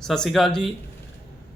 ਸਤਿ ਸ਼੍ਰੀ ਅਕਾਲ ਜੀ।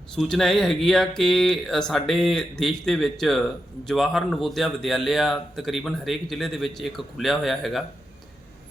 ਸੂਚਨਾ ਇਹ ਹੈਗੀ ਆ ਕਿ ਸਾਡੇ ਦੇਸ਼ ਦੇ ਵਿੱਚ ਜਵਾਹਰ ਨਵੋਦਿਆ ਵਿਦਿਆਲਿਆ ਤਕਰੀਬਨ ਹਰੇਕ ਜ਼ਿਲ੍ਹੇ ਦੇ ਵਿੱਚ ਇੱਕ ਖੁੱਲਿਆ ਹੋਇਆ ਹੈਗਾ।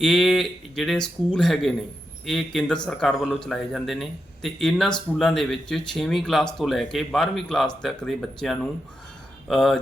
ਇਹ ਜਿਹੜੇ ਸਕੂਲ ਹੈਗੇ ਨੇ, ਇਹ ਕੇਂਦਰ ਸਰਕਾਰ ਵੱਲੋਂ ਚਲਾਏ ਜਾਂਦੇ ਨੇ ਤੇ ਇਹਨਾਂ ਸਕੂਲਾਂ ਦੇ ਵਿੱਚ 6ਵੀਂ ਕਲਾਸ ਤੋਂ ਲੈ ਕੇ 12ਵੀਂ ਕਲਾਸ ਤੱਕ ਦੇ ਬੱਚਿਆਂ ਨੂੰ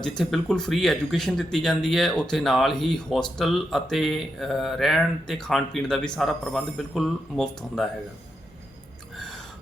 ਜਿੱਥੇ ਬਿਲਕੁਲ ਫ੍ਰੀ ਐਜੂਕੇਸ਼ਨ ਦਿੱਤੀ ਜਾਂਦੀ ਹੈ, ਉੱਥੇ ਨਾਲ ਹੀ ਹੋਸਟਲ ਅਤੇ ਰਹਿਣ ਤੇ ਖਾਣ ਪੀਣ ਦਾ ਵੀ ਸਾਰਾ ਪ੍ਰਬੰਧ ਬਿਲਕੁਲ ਮੁਫਤ ਹੁੰਦਾ ਹੈਗਾ।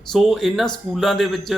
ਸੋ ਇਹਨਾਂ ਸਕੂਲਾਂ ਦੇ ਵਿੱਚ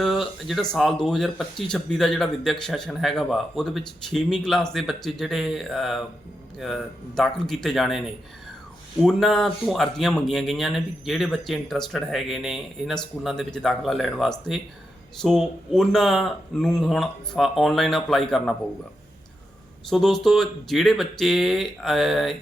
ਜਿਹੜਾ ਸਾਲ 2025-26 ਦਾ ਜਿਹੜਾ ਵਿਦਿਅਕ ਸੈਸ਼ਨ ਹੈਗਾ ਵਾ, ਉਹਦੇ ਵਿੱਚ 6ਵੀਂ ਕਲਾਸ ਦੇ ਬੱਚੇ ਜਿਹੜੇ ਦਾਖਲ ਕੀਤੇ ਜਾਣੇ ਨੇ, ਉਹਨਾਂ ਤੋਂ ਅਰਜ਼ੀਆਂ ਮੰਗੀਆਂ ਗਈਆਂ ਨੇ ਵੀ ਜਿਹੜੇ ਬੱਚੇ ਇੰਟਰਸਟਡ ਹੈਗੇ ਨੇ ਇਹਨਾਂ ਸਕੂਲਾਂ ਦੇ ਵਿੱਚ ਦਾਖਲਾ ਲੈਣ ਵਾਸਤੇ, ਸੋ ਉਹਨਾਂ ਨੂੰ ਹੁਣ ਆਨਲਾਈਨ ਅਪਲਾਈ ਕਰਨਾ ਪਊਗਾ। ਸੋ ਦੋਸਤੋ, ਜਿਹੜੇ ਬੱਚੇ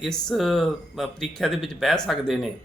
ਇਸ ਪ੍ਰੀਖਿਆ ਦੇ ਵਿੱਚ ਬਹਿ ਸਕਦੇ ਨੇ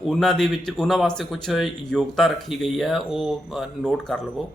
ਉਹਨਾਂ ਦੇ ਵਿੱਚ ਉਹਨਾਂ ਵਾਸਤੇ ਕੁਝ ਯੋਗਤਾ ਰੱਖੀ ਗਈ ਹੈ, ਉਹ ਨੋਟ ਕਰ ਲਵੋ।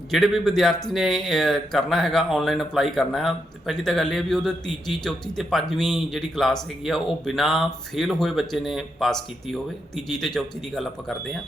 ਜਿਹੜੇ ਵੀ ਵਿਦਿਆਰਥੀ ਨੇ ਕਰਨਾ ਹੈਗਾ ਆਨਲਾਈਨ ਅਪਲਾਈ ਕਰਨਾ ਪਹਿਲੀ ਤਾਂ ਗੱਲ ਇਹ ਵੀ ਉਹਦੇ ਤੀਜੀ, ਚੌਥੀ ਤੇ ਪੰਜਵੀਂ ਜਿਹੜੀ ਕਲਾਸ ਹੈਗੀ ਆ, ਉਹ ਬਿਨਾ ਫੇਲ ਹੋਏ ਬੱਚੇ ਨੇ ਪਾਸ ਕੀਤੀ ਹੋਵੇ। ਤੀਜੀ ਤੇ ਚੌਥੀ ਦੀ ਗੱਲ ਆਪਾਂ ਕਰਦੇ ਹਾਂ,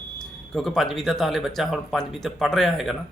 ਕਿਉਂਕਿ ਪੰਜਵੀਂ ਦਾ ਤਾਂ ਹਲੇ ਬੱਚਾ ਹੁਣ ਪੰਜਵੀਂ ਤੇ ਪੜ ਰਿਹਾ ਹੈਗਾ ਨਾ।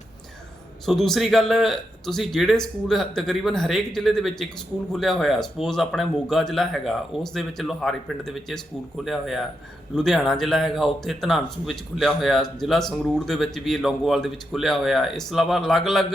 ਸੋ ਦੂਸਰੀ ਗੱਲ, ਤੁਸੀਂ ਜਿਹੜੇ ਸਕੂਲ ਤਕਰੀਬਨ ਹਰੇਕ ਜ਼ਿਲ੍ਹੇ ਦੇ ਵਿੱਚ ਇੱਕ ਸਕੂਲ ਖੁੱਲਿਆ ਹੋਇਆ ਸਪੋਜ਼ ਆਪਣੇ ਮੋਗਾ ਜ਼ਿਲ੍ਹਾ ਹੈਗਾ, ਉਸ ਦੇ ਵਿੱਚ ਲੋਹਾਰੀ ਪਿੰਡ ਦੇ ਵਿੱਚ ਇਹ ਸਕੂਲ ਖੁੱਲਿਆ ਹੋਇਆ, ਲੁਧਿਆਣਾ ਜ਼ਿਲ੍ਹਾ ਹੈਗਾ, ਉੱਥੇ ਧਨਾਨਸੂ ਵਿੱਚ ਖੁੱਲਿਆ ਹੋਇਆ, ਜ਼ਿਲ੍ਹਾ ਸੰਗਰੂਰ ਦੇ ਵਿੱਚ ਵੀ ਲੌਂਗੋਵਾਲ ਦੇ ਵਿੱਚ ਖੁੱਲਿਆ ਹੋਇਆ, ਇਸ ਤੋਂ ਇਲਾਵਾ ਅਲੱਗ-ਅਲੱਗ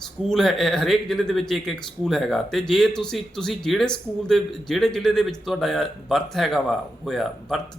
ਸਕੂਲ ਹੈ ਹਰੇਕ ਜ਼ਿਲ੍ਹੇ ਦੇ ਵਿੱਚ ਇੱਕ ਇੱਕ ਸਕੂਲ ਹੈਗਾ। ਤੇ ਜੇ ਤੁਸੀਂ ਤੁਸੀਂ ਜਿਹੜੇ ਸਕੂਲ ਦੇ, ਜਿਹੜੇ ਜ਼ਿਲ੍ਹੇ ਦੇ ਵਿੱਚ ਤੁਹਾਡਾ ਬਰਥ ਹੈਗਾ ਵਾ, ਹੋਇਆ ਬਰਥ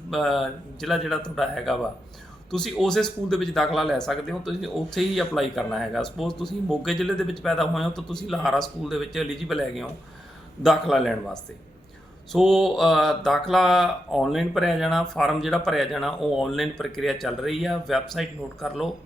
ਜ਼ਿਲ੍ਹਾ ਜਿਹੜਾ ਤੁਹਾਡਾ ਹੈਗਾ ਵਾ ਤੁਸੀਂ ਉਸੇ ਸਕੂਲ ਦੇ ਵਿੱਚ ਦਾਖਲਾ ਲੈ ਸਕਦੇ ਹੋ, ਤੁਸੀਂ ਉੱਥੇ ਹੀ ਅਪਲਾਈ ਕਰਨਾ ਹੈਗਾ। ਸਪੋਜ਼ ਤੁਸੀਂ ਮੋਗੇ ਜ਼ਿਲ੍ਹੇ ਦੇ ਵਿੱਚ ਪੈਦਾ ਹੋਏ ਹੋ, ਤਾਂ ਤੁਸੀਂ ਲਹਾਰਾ ਸਕੂਲ ਦੇ ਵਿੱਚ ਐਲੀਜੀਬਲ ਹੈਗੇ ਹੋ ਦਾਖਲਾ ਲੈਣ ਵਾਸਤੇ। ਸੋ ਦਾਖਲਾ ਆਨਲਾਈਨ ਭਰਿਆ ਜਾਣਾ ਫਾਰਮ ਜਿਹੜਾ ਭਰਿਆ ਜਾਣਾ, ਉਹ ਆਨਲਾਈਨ ਪ੍ਰਕਿਰਿਆ ਚੱਲ ਰਹੀ ਆ। ਵੈਬਸਾਈਟ ਨੋਟ ਕਰ ਲਓ।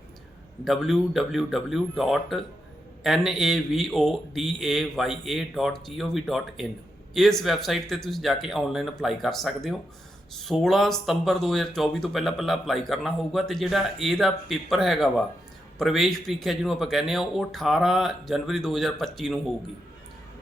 www.navodia.gov.in ਇਸ ਵੈਬਸਾਈਟ ਤੇ ਤੁਸੀਂ ਜਾ ਕੇ ਆਨਲਾਈਨ ਅਪਲਾਈ ਕਰ ਸਕਦੇ ਹੋ। 16 ਸਤੰਬਰ 2024 ਤੋਂ ਪਹਿਲਾਂ ਪਹਿਲਾਂ ਅਪਲਾਈ ਕਰਨਾ ਹੋਊਗਾ ਤੇ ਜਿਹੜਾ ਇਹਦਾ ਪੇਪਰ ਹੈਗਾ ਵਾ, ਪ੍ਰਵੇਸ਼ ਪ੍ਰੀਖਿਆ ਜਿਹਨੂੰ ਆਪਾਂ ਕਹਿੰਦੇ ਆ ਉਹ 18 ਜਨਵਰੀ 2025 ਨੂੰ ਹੋਊਗੀ।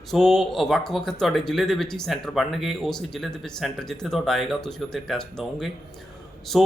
ਸੋ ਵੱਖ-ਵੱਖ ਤੁਹਾਡੇ ਜ਼ਿਲ੍ਹੇ ਦੇ ਵਿੱਚ ਹੀ ਸੈਂਟਰ ਬਣਨਗੇ, ਉਸੇ ਜ਼ਿਲ੍ਹੇ ਦੇ ਵਿੱਚ ਸੈਂਟਰ ਜਿੱਥੇ ਤੁਹਾਡਾ ਆਏਗਾ, ਤੁਸੀਂ ਉੱਥੇ ਟੈਸਟ ਦਵੋਗੇ। ਸੋ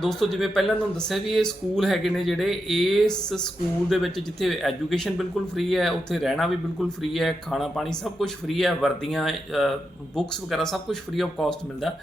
ਦੋਸਤੋ, ਜਿਵੇਂ ਪਹਿਲਾਂ ਤੁਹਾਨੂੰ ਦੱਸਿਆ ਵੀ ਇਹ ਸਕੂਲ ਹੈਗੇ ਨੇ ਜਿਹੜੇ, ਇਸ ਸਕੂਲ ਦੇ ਵਿੱਚ ਜਿੱਥੇ ਐਜੂਕੇਸ਼ਨ ਬਿਲਕੁਲ ਫ੍ਰੀ ਹੈ, ਉੱਥੇ ਰਹਿਣਾ ਵੀ ਬਿਲਕੁਲ ਫ੍ਰੀ ਹੈ, ਖਾਣਾ ਪਾਣੀ ਸਭ ਕੁਝ ਫ੍ਰੀ ਹੈ, ਵਰਦੀਆਂ ਬੁੱਕਸ ਵਗੈਰਾ ਸਭ ਕੁਝ ਫ੍ਰੀ ਆਫ ਕਾਸਟ ਮਿਲਦਾ।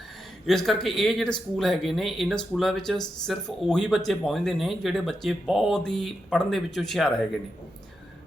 ਇਸ ਕਰਕੇ ਇਹ ਜਿਹੜੇ ਸਕੂਲ ਹੈਗੇ ਨੇ, ਇਹਨਾਂ ਸਕੂਲਾਂ ਵਿੱਚ ਸਿਰਫ ਉਹੀ ਬੱਚੇ ਪਹੁੰਚਦੇ ਨੇ, ਜਿਹੜੇ ਬੱਚੇ ਬਹੁਤ ਹੀ ਪੜ੍ਹਨ ਦੇ ਵਿੱਚ ਹੁਸ਼ਿਆਰ ਹੈਗੇ ਨੇ।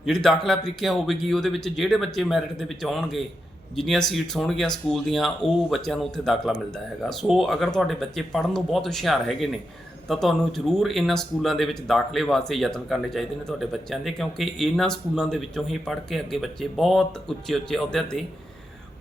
ਜਿਹੜੀ ਦਾਖਲਾ ਪ੍ਰੀਖਿਆ ਹੋਵੇਗੀ, ਉਹਦੇ ਵਿੱਚ ਜਿਹੜੇ ਬੱਚੇ ਮੈਰਿਟ ਦੇ ਵਿੱਚ ਆਉਣਗੇ ਜਿੰਨੀਆਂ ਸੀਟਸ ਹੋਣਗੀਆਂ ਸਕੂਲ ਦੀਆਂ, ਉਹ ਬੱਚਿਆਂ ਨੂੰ ਉੱਥੇ ਦਾਖਲਾ ਮਿਲਦਾ ਹੈਗਾ। ਸੋ ਅਗਰ ਤੁਹਾਡੇ ਬੱਚੇ ਪੜ੍ਹਨ ਨੂੰ ਬਹੁਤ ਹੁਸ਼ਿਆਰ ਹੈਗੇ ਨੇ, ਤਾਂ ਤੁਹਾਨੂੰ ਜ਼ਰੂਰ ਇਹਨਾਂ ਸਕੂਲਾਂ ਦੇ ਵਿੱਚ ਦਾਖਲੇ ਵਾਸਤੇ ਯਤਨ ਕਰਨੇ ਚਾਹੀਦੇ ਨੇ ਤੁਹਾਡੇ ਬੱਚਿਆਂ ਦੇ, ਕਿਉਂਕਿ ਇਹਨਾਂ ਸਕੂਲਾਂ ਦੇ ਵਿੱਚੋਂ ਹੀ ਪੜ੍ਹ ਕੇ ਅੱਗੇ ਬੱਚੇ ਬਹੁਤ ਉੱਚੇ ਉੱਚੇ ਅਹੁਦਿਆਂ ਤੇ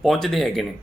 ਪਹੁੰਚਦੇ ਹੈਗੇ ਨੇ।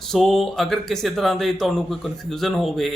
ਸੋ ਅਗਰ ਕਿਸੇ ਤਰ੍ਹਾਂ ਦੇ ਤੁਹਾਨੂੰ ਕੋਈ ਕਨਫਿਊਜ਼ਨ ਹੋਵੇ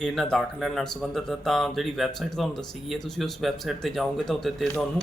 ਇਹਨਾਂ ਦਾਖਲਿਆਂ ਨਾਲ ਸੰਬੰਧਿਤ, ਤਾਂ ਜਿਹੜੀ ਵੈਬਸਾਈਟ ਤੁਹਾਨੂੰ ਦੱਸੀ ਗਈ ਹੈ, ਤੁਸੀਂ ਉਸ ਵੈਬਸਾਈਟ ਤੇ ਜਾਓਗੇ ਤਾਂ ਉੱਤੇ ਤੇ ਤੁਹਾਨੂੰ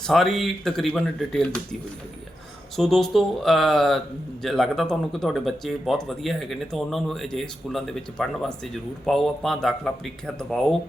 ਸਾਰੀ ਤਕਰੀਬਨ ਡਿਟੇਲ ਦਿੱਤੀ ਹੋਈ ਹੈਗੀ ਆ ਸੋ ਦੋਸਤੋ ਅਹ, ਜੇ ਲੱਗਦਾ ਤੁਹਾਨੂੰ ਕਿ ਤੁਹਾਡੇ ਬੱਚੇ ਬਹੁਤ ਵਧੀਆ ਹੈਗੇ ਨੇ ਤਾਂ ਉਹਨਾਂ ਨੂੰ ਅਜਿਹੇ ਸਕੂਲਾਂ ਦੇ ਵਿੱਚ ਪੜ੍ਹਨ ਵਾਸਤੇ ਜ਼ਰੂਰ ਪਾਓ। ਆਪਾਂ ਦਾਖਲਾ ਪ੍ਰੀਖਿਆ ਦਿਵਾਓ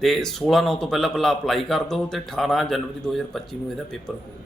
ਤੇ 16 ਨੌ ਤੋਂ ਪਹਿਲਾਂ ਪਹਿਲਾਂ ਅਪਲਾਈ ਕਰ ਦਿਓ ਤੇ 18 ਜਨਵਰੀ 2025 ਨੂੰ ਇਹਦਾ ਪੇਪਰ ਹੋਊਗਾ।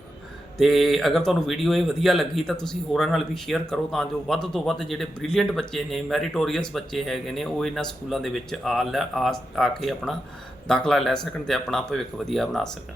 ਤੇ ਅਗਰ ਤੁਹਾਨੂੰ ਵੀਡੀਓ ਇਹ ਵਧੀਆ ਲੱਗੀ ਤਾਂ ਤੁਸੀਂ ਹੋਰਾਂ ਨਾਲ ਵੀ ਸ਼ੇਅਰ ਕਰੋ ਤਾਂ ਜੋ ਵੱਧ ਤੋਂ ਵੱਧ ਜਿਹੜੇ ਬ੍ਰਿਲੀਅੰਟ ਬੱਚੇ ਨੇ ਮੈਰੀਟੋਰੀਅਸ ਬੱਚੇ ਹੈਗੇ ਨੇ ਉਹ ਇਹਨਾਂ ਸਕੂਲਾਂ ਦੇ ਵਿੱਚ ਆ ਲੈ- ਆ ਆ ਕੇ ਆਪਣਾ ਦਾਖਲਾ ਲੈ ਸਕਣ ਤੇ ਆਪਣਾ ਭਵਿੱਖ ਵਧੀਆ ਬਣਾ ਸਕਣ।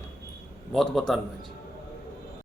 ਬਹੁਤ ਬਹੁਤ ਧੰਨਵਾਦ ਜੀ।